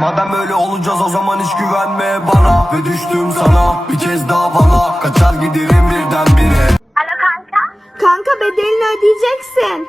Madem böyle olacağız o zaman hiç güvenme bana Ve düştüm sana bir kez daha bana Kaçar giderim birdenbire Alo kanka. Kanka bedelini ödeyeceksin.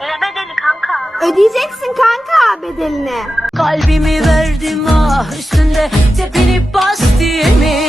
Ne bedeli kanka? Ödeyeceksin kanka bedelini. Kalbimi verdim ah üstünde tepinip bas diye mi?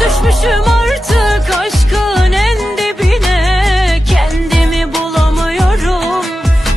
Düşmüşüm artık aşkın en dibine Kendimi bulamıyorum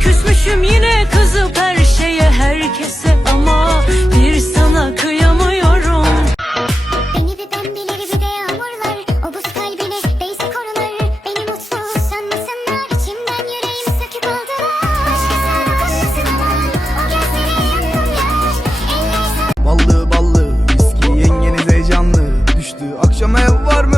Küsmüşüm yine kızıp her şeye herkese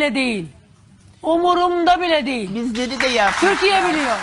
bile değil. Umurumda bile değil. Bizleri de yap. Türkiye biliyor.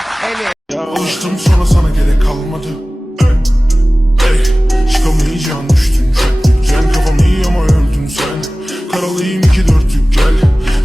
Alıştım sonra sana gerek kalmadı. Hey, çıkamayacağın düştün. Çöplükten Kafam iyi ama öldün sen. Karalıyım iki dörtlük gel.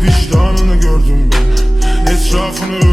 Vicdanını gördüm ben. Etrafını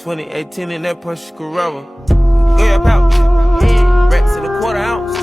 2018 in that push Corolla. Grab out, rats.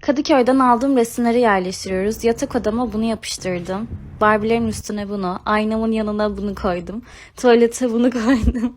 Kadıköy'den aldığım resimleri yerleştiriyoruz. Yatak odama bunu yapıştırdım. Barbilerin üstüne bunu, aynamın yanına bunu koydum. Tuvalete bunu koydum.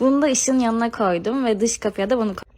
bunu da ışın yanına koydum ve dış kapıya da bunu koydum.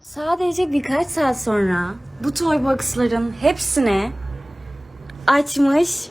Sadece birkaç saat sonra bu toy box'ların hepsini açmış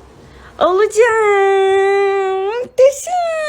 olacağım. Muhteşem.